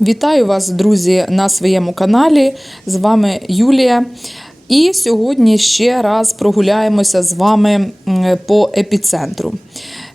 Вітаю вас, друзі, на своєму каналі. З вами Юлія. І сьогодні ще раз прогуляємося з вами по епіцентру.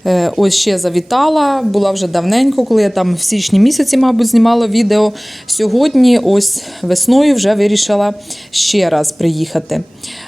Е, Ось ще завітала, була вже давненько, коли я там в січні місяці, мабуть, знімала відео. Сьогодні, ось весною, вже вирішила ще раз приїхати.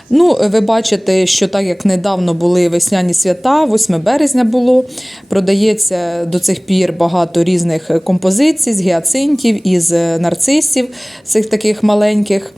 Ну, ви бачите, що так як недавно були весняні свята, 8 березня було, продається до цих пір багато різних композицій з гіацинтів, із нарцисів, цих таких маленьких.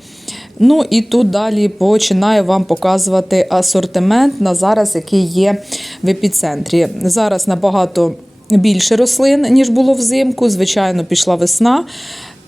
Ну і тут далі починаю вам показувати асортимент на зараз, який є в епіцентрі. Зараз набагато більше рослин, ніж було взимку. Звичайно, пішла весна.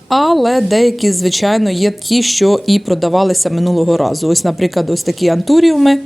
Але деякі, звичайно, є ті, що і продавалися минулого разу. Ось, наприклад, ось такі антуріуми.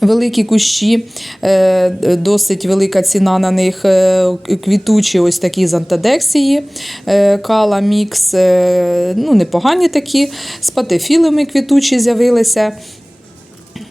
Великі кущі, е, досить велика ціна на них. е, Квітучі, ось такі з антадексії, е, кала мікс, ну непогані такі, з патефілами квітучі з'явилися.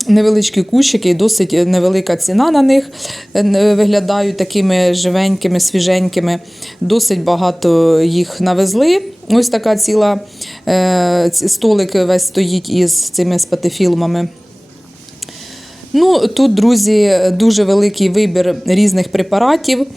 Невеличкі кущики, і досить невелика ціна на них е, виглядають такими живенькими, свіженькими. Досить багато їх навезли. Ось така ціла е, столик весь стоїть із цими спатифілмами. Ну, тут, друзі, дуже великий вибір різних препаратів.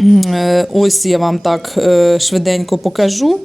Е, Ось я вам так е, швиденько покажу.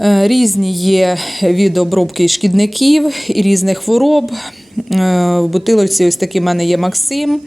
Е, Різні є від обробки шкідників і різних хвороб. Е, В бутилочці ось такий в мене є Максим.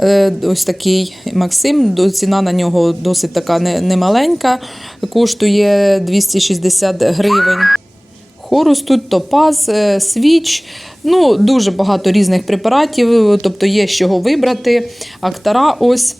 Е, Ось такий Максим, ціна на нього досить така немаленька, коштує 260 гривень. Хорус тут топаз, свіч. Ну, дуже багато різних препаратів, тобто є з чого вибрати. Актара ось.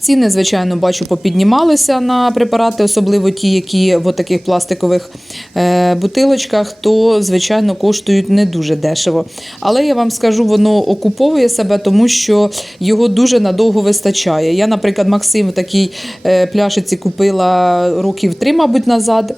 Ціни, звичайно, бачу, попіднімалися на препарати, особливо ті, які в таких пластикових е, бутилочках, то, звичайно, коштують не дуже дешево. Але я вам скажу, воно окуповує себе, тому що його дуже надовго вистачає. Я, наприклад, Максим в такій е, пляшиці купила років три, мабуть, назад.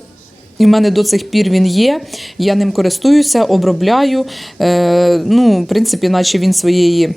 І в мене до цих пір він є. Я ним користуюся, обробляю. Е, ну, в принципі, наче він своєї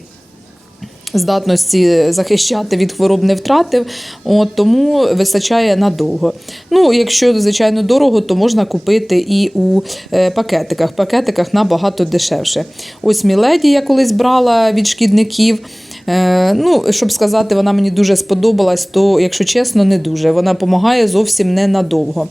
здатності захищати від хвороб не втратив, от, тому вистачає надовго. Ну, якщо, звичайно, дорого, то можна купити і у е, пакетиках. В пакетиках набагато дешевше. Ось Міледі я колись брала від шкідників. Е, Ну, щоб сказати, вона мені дуже сподобалась, то, якщо чесно, не дуже. Вона допомагає зовсім ненадовго.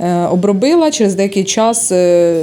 Е, Обробила через деякий час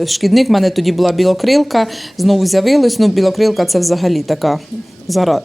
шкідник, в мене тоді була білокрилка, знову з'явилась. Ну, білокрилка це взагалі така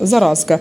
заразка.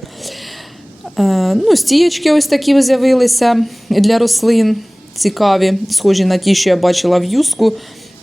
Е, Ну, стієчки ось такі з'явилися для рослин. Цікаві, схожі на ті, що я бачила в юску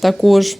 також.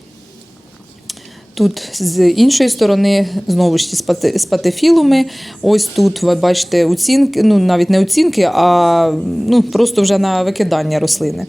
Тут з іншої сторони знову ж ті спати- спатифілуми. Ось тут ви бачите оцінки, ну навіть не оцінки, а ну, просто вже на викидання рослини.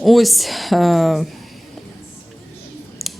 Ось, е,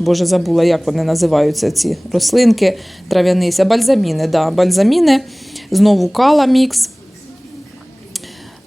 Боже, забула, як вони називаються ці рослинки, трав'янися. Бальзаміни, да, бальзаміни. Знову каламікс.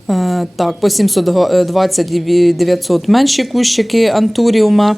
Е, Так, по 720 і 900 менші кущики антуріума.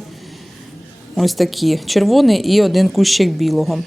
Ось такі червоний і один кущик білого.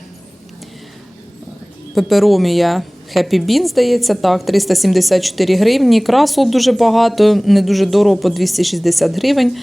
Пеперомія Happy Bean, здається, так, 374 гривні. Красол дуже багато, не дуже дорого, по 260 гривень.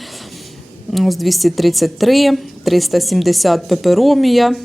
Ось 233, 370 пеперомія.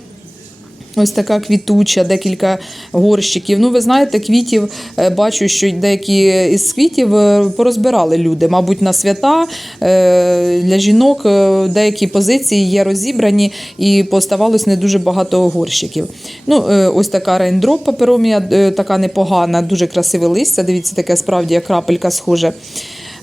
Ось така квітуча, декілька горщиків. Ну, ви знаєте, квітів е, бачу, що деякі із квітів е, порозбирали люди. Мабуть, на свята е, для жінок деякі позиції є розібрані і поставалось не дуже багато горщиків. Ну, ось така рейндроп паперомія, така непогана, дуже красиве листя. Дивіться, таке справді як крапелька схоже.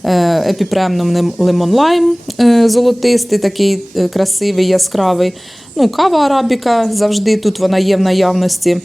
Е, Епіпремном лимон лайм е, золотистий, такий е, красивий, яскравий. Ну, кава арабіка завжди тут вона є в наявності.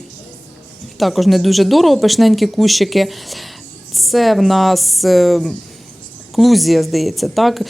Також не дуже дорого, пишненькі кущики. Це в нас клузія, здається, так?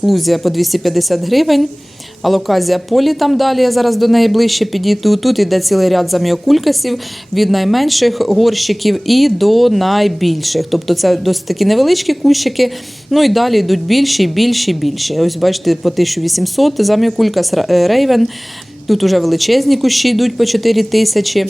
Клузія по 250 гривень. Алоказія полі там далі, я зараз до неї ближче підійду. Тут іде цілий ряд заміокулькасів від найменших горщиків і до найбільших. Тобто це досить такі невеличкі кущики. Ну і далі йдуть більші, більші, більші. Ось бачите, по 1800 заміокулькас е, рейвен. Тут уже величезні кущі йдуть по 4 тисячі.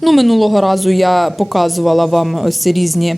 Ну, минулого разу я показувала вам ось ці різні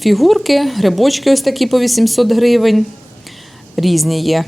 фігурки, грибочки ось такі по 800 гривень. Різні є.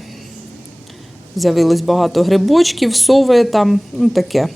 З'явилось багато грибочків, сови там, ну таке.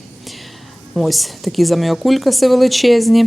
Ось такі заміокулькаси величезні.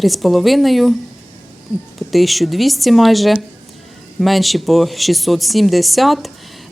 3,5, по 1200 майже, менші по 670.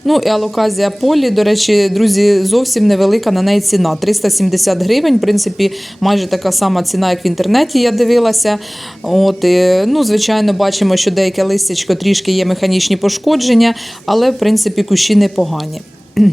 Ну і алоказія полі, до речі, друзі, зовсім невелика на неї ціна. 370 гривень, в принципі, майже така сама ціна, як в інтернеті я дивилася. От, і, ну, звичайно, бачимо, що деяке листячко трішки є механічні пошкодження, але в принципі кущі непогані.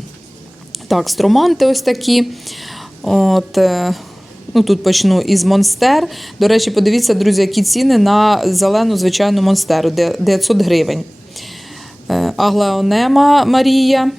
Так, строманти ось такі. От, е, ну, тут почну із Монстер. До речі, подивіться, друзі, які ціни на зелену звичайну Монстеру. 900 гривень. Е, Аглаонема Марія.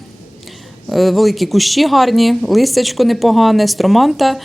Е, Великі кущі гарні, листячко непогане, строманта.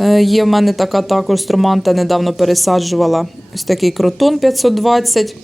е, Є в мене така також строманта, недавно пересаджувала. Ось такий кротон 520.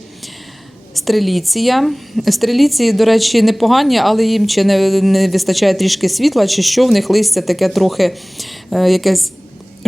Стреліція. Стреліції, до речі, непогані, але їм чи не, не вистачає трішки світла, чи що в них листя таке трохи якесь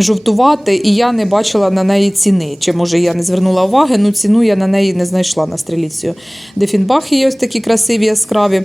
жовтувате, і я не бачила на неї ціни. Чи може я не звернула уваги, ну ціну я на неї не знайшла на стреліцію. Дефінбахи є ось такі красиві, яскраві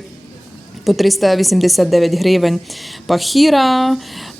по 389 гривень. Пахіра.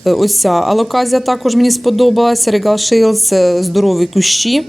Е, Ось ця алоказія також мені сподобалася. Regal Shields, е, здорові кущі.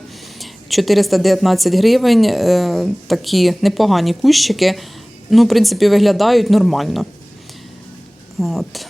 419 гривень. Е, Такі непогані кущики. Ну, в принципі, виглядають нормально. От.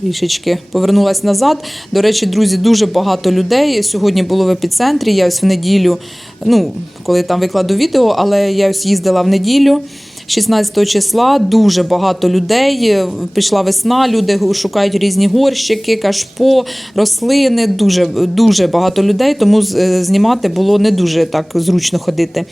Трішечки повернулась назад. До речі, друзі, дуже багато людей. Сьогодні було в епіцентрі. Я ось в неділю, ну, коли там викладу відео, але я ось їздила в неділю. 16 числа дуже багато людей. Пішла весна, люди шукають різні горщики, кашпо, рослини. Дуже, дуже багато людей, тому е, знімати було не дуже так зручно ходити.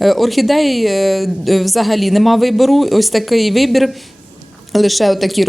Е, Орхідей е, взагалі нема вибору. Ось такий вибір. Лише такі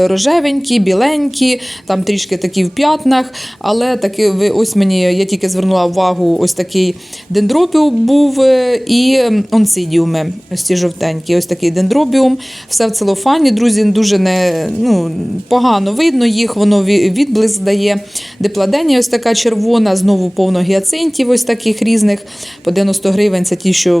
рожевенькі, біленькі, там трішки такі в п'ятнах. Але таки ви ось мені я тільки звернула увагу, ось такий дендробіум був е, і онсидіуми. Ось ці жовтенькі, ось такий дендробіум. Все в целофані, друзі, дуже не ну, погано видно їх, воно ві- відблиск дає. Депладенія ось така червона, знову повно гіацинтів, ось таких різних. По 90 гривень це ті, що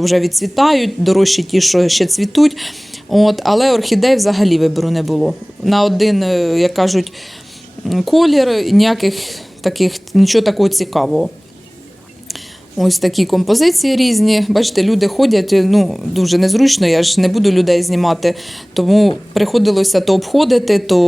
вже відцвітають, дорожчі ті, що ще цвітуть. От, але орхідей взагалі вибору не було. На один, е, як кажуть, колір ніяких таких, нічого такого цікавого. Ось такі композиції різні. Бачите, люди ходять, ну дуже незручно, я ж не буду людей знімати. Тому приходилося то обходити, то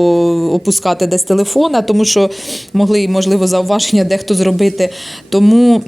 опускати десь телефона, тому що могли, можливо, зауваження дехто зробити. Тому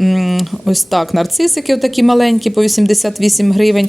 ось так, нарцисики такі маленькі по 88 гривень.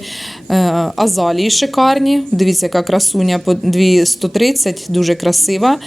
Е, Азалії шикарні. Дивіться, яка красуня по 230, дуже красива.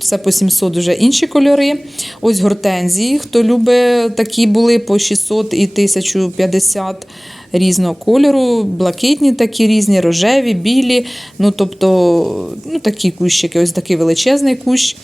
Це по 700 вже інші кольори. Ось гортензії. Хто любить, такі були по 600 і 1050 різного кольору, блакитні такі різні, рожеві, білі. Ну, тобто, ну, такі кущики, ось такий величезний кущ.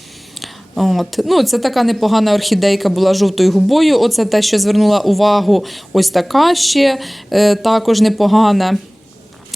От. Ну, це така непогана орхідейка була жовтою губою. Оце те, що звернула увагу. Ось така ще е, також непогана.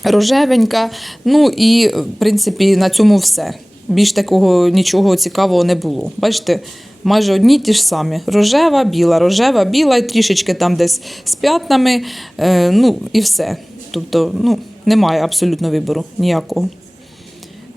Рожевенька. Ну і, в принципі, на цьому все. Більш такого нічого цікавого не було. Бачите, майже одні ті ж самі: рожева, біла, рожева, біла, і трішечки там десь з п'ятнами. Е, ну і все. Тобто, ну, немає абсолютно вибору ніякого.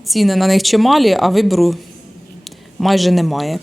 Ціни на них чималі, а вибору майже немає.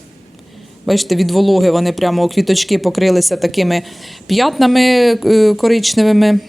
Бачите, від вологи вони прямо квіточки покрилися такими п'ятнами е, коричневими.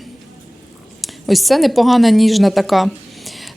Ось це непогана ніжна така.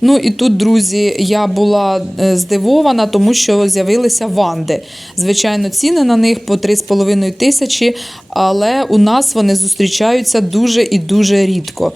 Ну і тут, друзі, я була е, здивована, тому що з'явилися ванди. Звичайно, ціни на них по 3,5 тисячі, але у нас вони зустрічаються дуже і дуже рідко.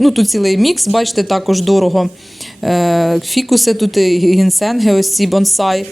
Ну, тут цілий мікс, бачите, також дорого. Е, Фікуси, тут і гінсенги, ось ці бонсай.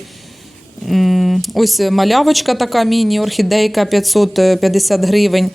Ось малявочка така міні-орхідейка 550 гривень.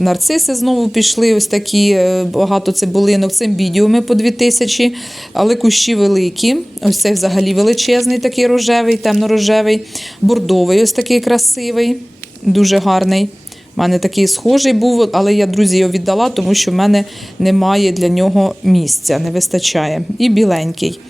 Нарциси знову пішли, ось такі е, багато цибулинок, цимбідіуми по 2000, але кущі великі. Ось цей взагалі величезний, такий рожевий, темно-рожевий, бордовий, ось такий красивий, дуже гарний. У мене такий схожий був, але я, друзі, його віддала, тому що в мене немає для нього місця, не вистачає. І біленький.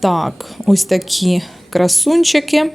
Так, ось такі красунчики.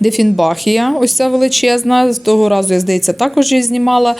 Дефінбахія, ось ця величезна. З того разу, я здається, також її знімала.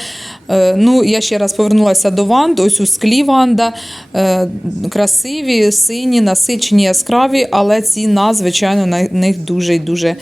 Е, Ну, я ще раз повернулася до ванд. Ось у склі ванда. Е, Красиві, сині, насичені, яскраві, але ціна, звичайно, на них дуже і дуже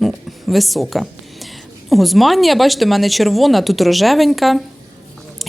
ну, висока. Гузманія, бачите, в мене червона, тут рожевенька.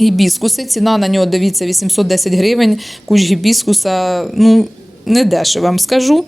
Гібіскуси, ціна на нього, дивіться, 810 гривень. Куш гібіскуса, ну, не дешево, вам скажу.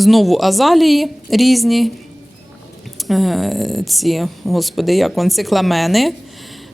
Знову азалії різні. Е, Ці, господи, як вон, цикламени,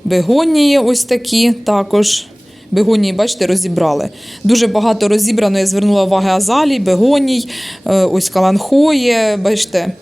бегонії ось такі також. Бегонії, бачите, розібрали. Дуже багато розібрано, я звернула увагу азалій, бегоній, е, ось каланхоє, бачите.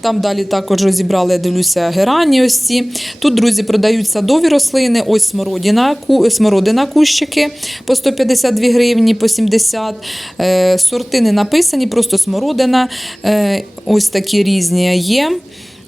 Там далі також розібрали, я дивлюся, герані ось ці. Тут, друзі, продають садові рослини. Ось смородина, смородина кущики по 152 гривні, по 70. Е, Сорти не написані, просто смородина. Е, Ось такі різні є.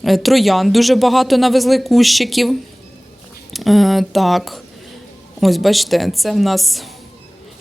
Е, Троян дуже багато навезли кущиків. Так, ось бачите, це в нас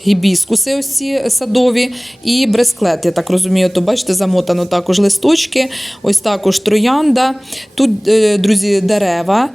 гібіскуси ось садові і бресклет, я так розумію, то бачите, замотано також листочки, ось також троянда. Тут, е, друзі, дерева.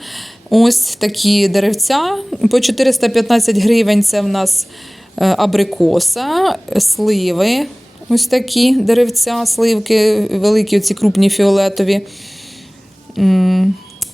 Ось такі деревця по 415 гривень. Це в нас е, абрикоса, сливи. Ось такі деревця, сливки, великі, оці крупні фіолетові.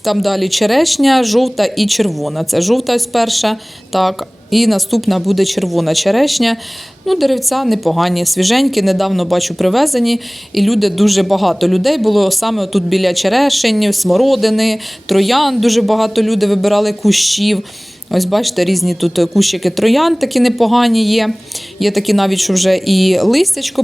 Там далі черешня, жовта і червона. Це жовта ось перша, так. І наступна буде червона черешня. Ну, деревця непогані, свіженькі, недавно бачу привезені. І люди дуже багато людей було саме тут біля черешень, смородини, троян. Дуже багато людей вибирали кущів. Ось бачите, різні тут кущики троян такі непогані є. Є такі навіть, що вже і листячко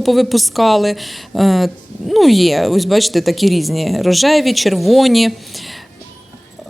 повипускали. Е, Ну, є, ось бачите, такі різні рожеві, червоні,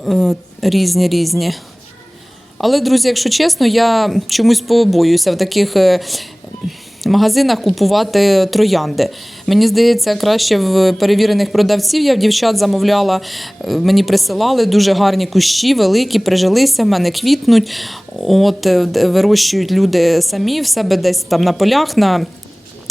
е, різні різні. Але, друзі, якщо чесно, я чомусь побоююся в таких е, магазинах купувати троянди. Мені здається, краще в перевірених продавців. Я в дівчат замовляла, е, мені присилали дуже гарні кущі, великі, прижилися, в мене квітнуть. От е, вирощують люди самі в себе десь там на полях. на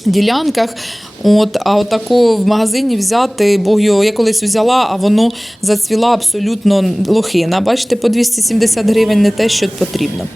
ділянках. От, а отаку в магазині взяти, бо його я колись взяла, а воно зацвіла абсолютно лохина. Бачите, по 270 гривень не те, що потрібно.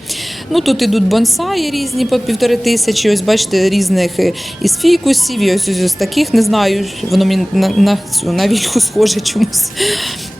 Ну, тут ідуть бонсаї різні по півтори тисячі. Ось бачите, різних е, із фікусів, і ось, ось, ось таких, не знаю, воно мені на, на цю на вільху схоже чомусь.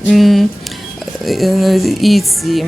Е, І ці.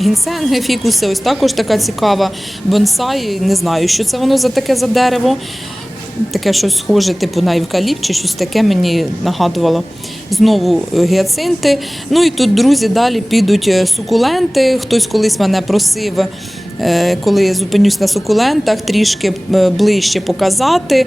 Гінсенги, фікуси, ось також така цікава бонсай. Не знаю, що це воно за таке за дерево. Таке щось схоже, типу на евкаліпт чи щось таке мені нагадувало. Знову е, гіацинти. Ну і тут, друзі, далі підуть е, сукуленти. Хтось колись мене просив, е, коли я зупинюсь на сукулентах, трішки ближче показати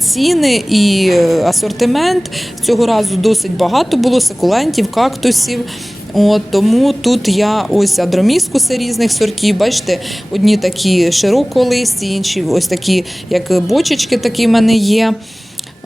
ціни і асортимент. Цього разу досить багато було сукулентів, кактусів. От, тому тут я ось адроміскуси різних сортів. Бачите, одні такі широколисті, інші ось такі, як бочечки, такі в мене є.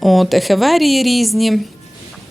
От, ехеверії різні.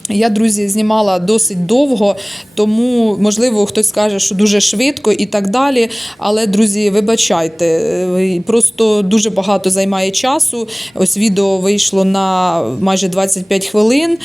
Я, друзі, знімала досить довго, тому, можливо, хтось скаже, що дуже швидко і так далі. Але, друзі, вибачайте, е, просто дуже багато займає часу. Ось відео вийшло на майже 25 хвилин.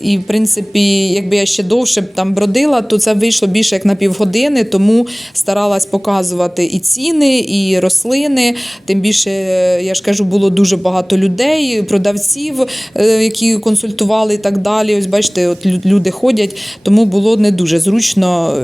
І, в принципі, якби я ще довше там бродила, то це вийшло більше як на півгодини, тому старалась показувати і ціни, і рослини. Тим більше, е, я ж кажу, було дуже багато людей, продавців, е, які консультували і так далі. Ось бачите, от люди ходять, тому було не дуже зручно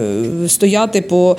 е, стояти по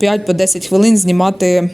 5-10 хвилин, знімати.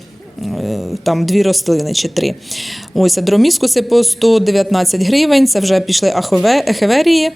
Там дві рослини чи три. Ось адроміскуси по 119 гривень. Це вже пішли ахове- ехеверії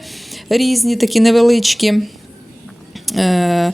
різні, такі невеличкі. Е,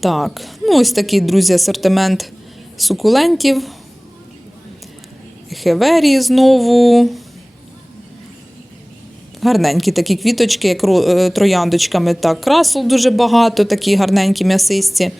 так, ну ось такий, друзі, асортимент сукулентів. Ехеверії знову. Гарненькі такі квіточки, як е, трояндочками. Так, красул дуже багато, такі гарненькі м'ясисті.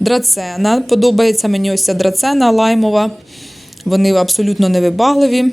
Драцена. Подобається мені ось ця драцена лаймова. Вони абсолютно невибагливі.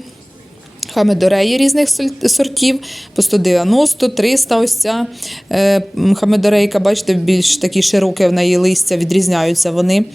Хамедореї різних сортів по 190, 300 ось ця е, хамедорейка, бачите, більш такі широке в неї листя, відрізняються вони.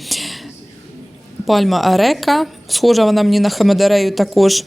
Пальма арека, схожа вона мені на хамедорею також.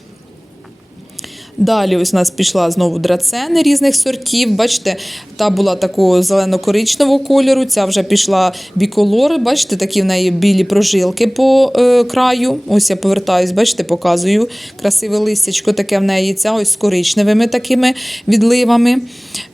Далі ось у нас пішла знову драцени різних сортів. Бачите, та була такого зелено-коричневого кольору, ця вже пішла біколор. Бачите, такі в неї білі прожилки по е, краю. Ось я повертаюсь, бачите, показую красиве листячко таке в неї. Ця ось з коричневими такими відливами.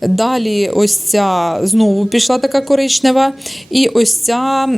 Далі ось ця знову пішла така коричнева. І ось ця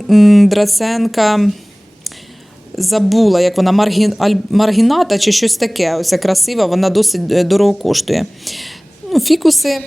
драценка. Забула, як вона маргі... аль- маргіната чи щось таке. Ось красива, вона досить е, дорого коштує. Ну, фікуси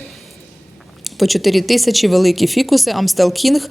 по 4 тисячі, великі фікуси, Амстел Кінг,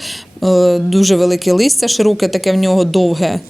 дуже велике листя, широке, таке в нього довге,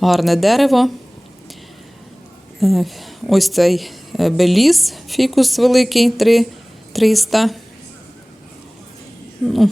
гарне дерево. Е, Ось цей беліс, фікус великий, 3 300. Ну,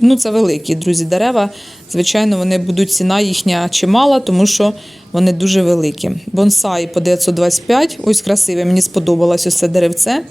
ну, це великі, друзі, дерева. Звичайно, вони будуть ціна їхня чимала, тому що вони дуже великі. Бонсай по 925, ось красиве. Мені сподобалось ось це деревце.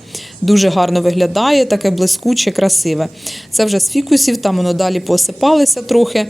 Дуже гарно виглядає, таке блискуче, красиве. Це вже з фікусів, там воно далі посипалися трохи.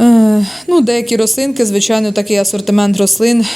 Е, ну, деякі рослинки, звичайно, такий асортимент рослин.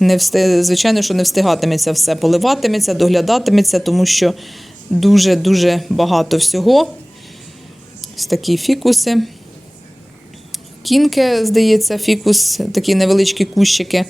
Не всти... Звичайно, що не встигатиметься все, поливатиметься, доглядатиметься, тому що дуже-дуже багато всього. Ось такі фікуси. Кінки, здається, фікус, такі невеличкі кущики.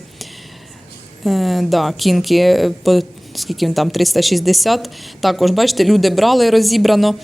Е, да, кінки, е, по, скільки він там, 360. Також, бачите, люди брали розібрано.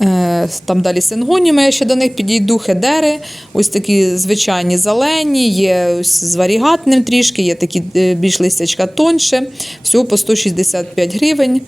Е, Там далі сингоніми, я ще до них підійду, хедери, ось такі звичайні зелені, є ось з варігатним трішки, є такі е, більш листячка тоньше, всього по 165 гривень.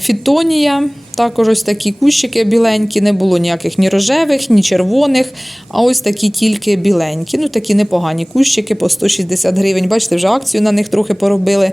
Фітонія, також ось такі кущики біленькі, не було ніяких ні рожевих, ні червоних, а ось такі тільки біленькі. Ну, такі непогані кущики по 160 гривень. Бачите, вже акцію на них трохи поробили.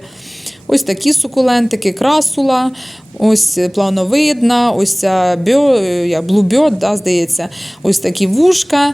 Ось такі сукулентики, красула, ось плановидна, ось ця бьо, як Blue да, здається, ось такі вушка.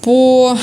По...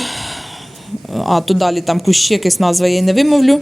А, тут далі там кущі, якась назва я її не вимовлю.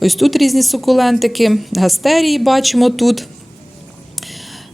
Ось тут різні сукулентики, гастерії бачимо тут.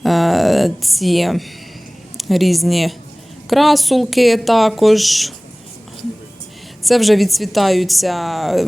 Е, Ці різні красулки також. Це вже відцвітаються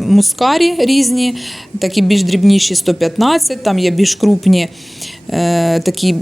мускарі різні, такі більш дрібніші 115, там є більш крупні, е, такі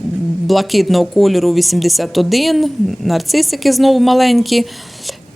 блакитного кольору 81, нарцисики знову маленькі.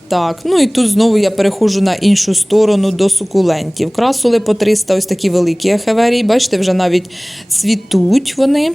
Так, ну і тут знову я переходжу на іншу сторону до сукулентів. Красули по 300, ось такі великі ехеверії. Бачите, вже навіть цвітуть вони,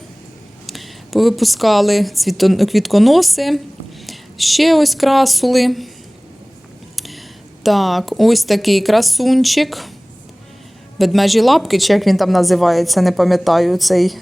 повипускали квітконоси. Ще ось красули. Так, ось такий красунчик. Ведмежі лапки, чи як він там називається, не пам'ятаю цей.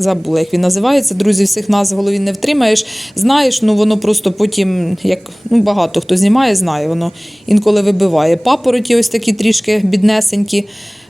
Забула, як він називається. Друзі, всіх нас в голові не втримаєш. Знаєш, ну воно просто потім, як ну, багато хто знімає, знає, воно інколи вибиває. Папороті ось такі трішки біднесенькі.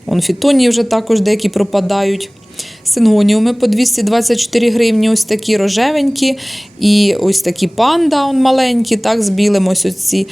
Вон фітонії вже також деякі пропадають. Сингоніуми по 224 гривні, ось такі рожевенькі. І ось такі панда он маленькі, так, з білим ось оці.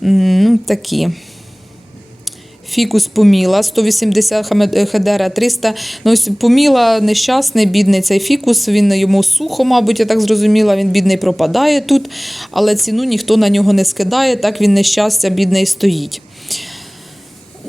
Ну, такі. Фікус поміла 180 хаме- е, хедера 300. Ну, ось поміла нещасний, бідний цей фікус. Він йому сухо, мабуть, я так зрозуміла. Він бідний пропадає тут, але ціну ніхто на нього не скидає. Так він нещастя бідний стоїть.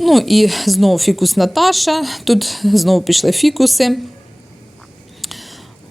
Ну і знову фікус Наташа. Тут знову пішли фікуси.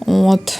От.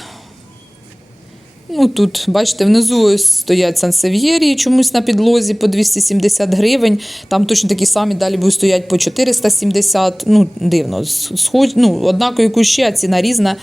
Ну, тут, бачите, внизу стоять сансев'єрії чомусь на підлозі по 270 гривень. Там точно такі самі далі будуть стоять по 470. Ну, дивно, схож, ну, однакові кущі, а ціна різна.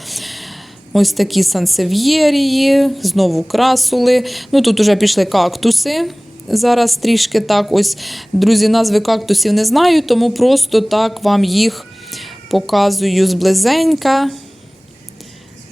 Ось такі сансев'єрії, знову красули. Ну, тут вже пішли кактуси. Зараз трішки так. Ось, друзі, назви кактусів не знаю, тому просто так вам їх показую зблизенька.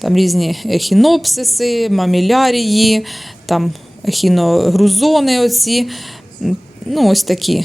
Там різні ехінопсиси, мамілярії, там ехіногрузони оці. Ну, ось такі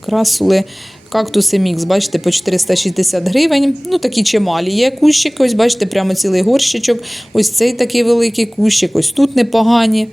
красули. Кактуси мікс, бачите, по 460 гривень. Ну, такі чималі є кущики. Ось, бачите, прямо цілий горщичок. Ось цей такий великий кущик, ось тут непогані.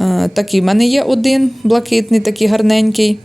Е, Такий в мене є один блакитний, такий гарненький.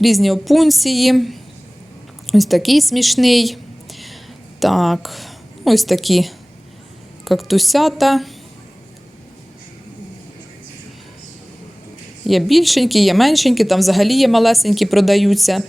Різні опунції. Ось такий смішний. Так, ось такі кактусята. Є більшенькі, є меншенькі, там взагалі є малесенькі, продаються.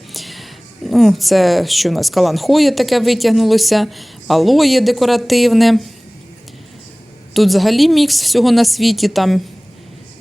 Ну, це що у нас каланхоє таке витягнулося, алоє декоративне. Тут взагалі мікс всього на світі, там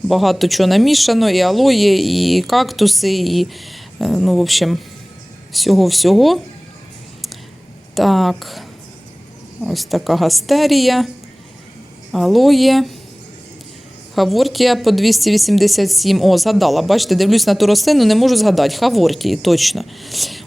багато чого намішано, і алоє, і кактуси, і, е, ну, в общем, всього-всього. Так, ось така гастерія, алоє. Хавортія по 287. О, згадала. Бачите, дивлюсь на ту рослину, не можу згадати. Хавортії, точно.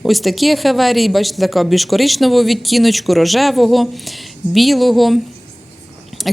Ось такі хеверії, бачите, така більш коричневого відтіночку, рожевого, білого.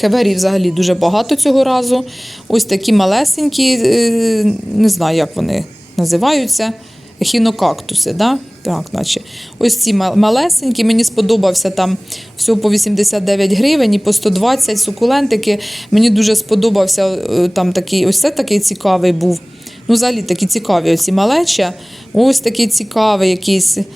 Хеверій взагалі дуже багато цього разу. Ось такі малесенькі, е, не знаю, як вони називаються. Хінокактуси, да? так, наче. Ось ці малесенькі, мені сподобався там всього по 89 гривень і по 120 сукулентики. Мені дуже сподобався е, там такий, ось це такий цікавий був. Ну, взагалі такі цікаві оці малеча. Ось такий цікавий якийсь,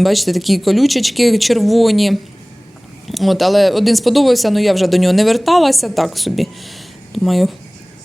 бачите, такі колючечки червоні. От, але один сподобався, але я вже до нього не верталася, так собі. Думаю,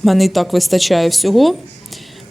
в мене і так вистачає всього.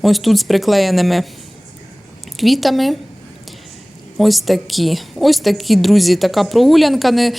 Ось тут з приклеєними квітами. Ось такі. Ось такі, друзі, така прогулянка. Не,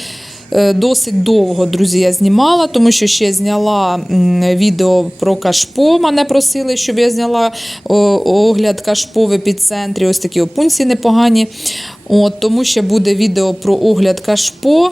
е, досить довго, друзі, я знімала, тому що ще зняла відео про кашпо. Мене просили, щоб я зняла огляд кашпо в епіцентрі. Ось такі опунції непогані. От, тому ще буде відео про огляд кашпо.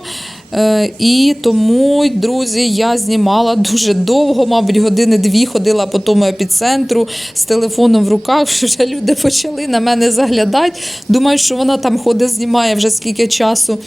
Е, І тому, друзі, я знімала дуже довго, мабуть, години дві ходила по тому епіцентру з телефоном в руках. Вже люди почали на мене заглядати. Думають, що вона там ходить, знімає вже скільки часу.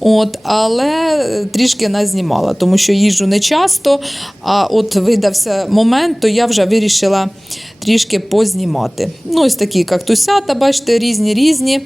От, але трішки не знімала, тому що їжджу не часто. А от видався момент, то я вже вирішила трішки познімати. Ну, ось такі кактусята, бачите, різні різні.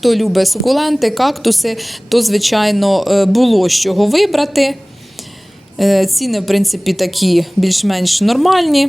Хто любить сукуленти, кактуси, то, звичайно, е, було з чого вибрати. Е, Ціни, в принципі, такі більш-менш нормальні.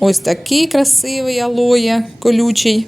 Ось такий красивий алоє, колючий.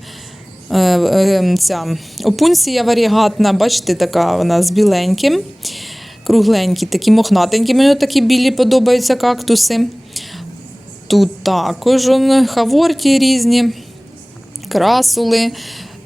Е, е, Ця опунція варігатна, бачите, така вона з біленьким. Кругленькі, такі мохнатенькі. Мені такі білі подобаються кактуси. Тут також хаворті різні, красули.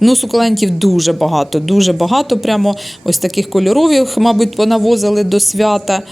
Ну, сукулентів дуже багато, дуже багато. Прямо ось таких кольорових, мабуть, понавозили до свята.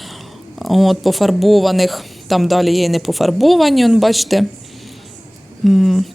От, пофарбованих. Там далі є і не пофарбовані, он, бачите.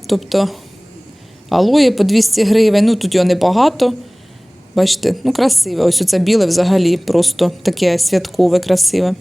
Тобто алоє по 200 гривень. Ну, тут його небагато. Бачите, ну красиве. Ось оце біле взагалі просто таке святкове, красиве.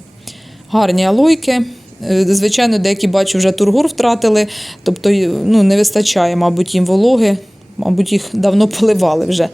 Гарні алойки. Е, Звичайно, деякі бачу, вже тургор втратили, тобто ну, не вистачає, мабуть, їм вологи, мабуть, їх давно поливали вже.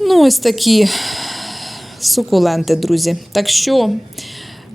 Ну, ось такі сукуленти, друзі. Так що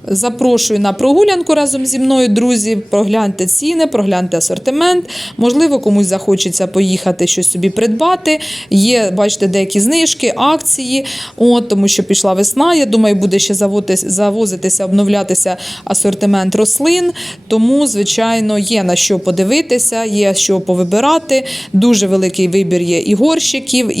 запрошую на прогулянку разом зі мною, друзі. Прогляньте ціни, прогляньте асортимент. Можливо, комусь захочеться поїхати щось собі придбати. Є, бачите, деякі знижки, акції. От, тому що пішла весна. Я думаю, буде ще завозитися, обновлятися асортимент рослин. Тому, звичайно, є на що подивитися, є що повибирати. Дуже великий вибір є і горщиків,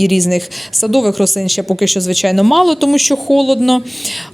і різних садових рослин ще поки що, звичайно, мало, тому що холодно.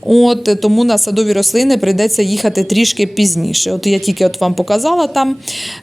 От, тому на садові рослини прийдеться їхати трішки пізніше. От я тільки от вам показала там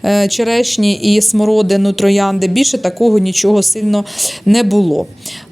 е, черешні і смородину, троянди. Більше такого нічого сильно не було.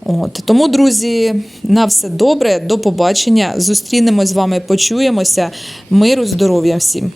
От. Тому, друзі, на все добре, до побачення. Зустрінемось з вами, почуємося. Миру, здоров'я всім!